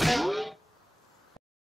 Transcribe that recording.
Thank you.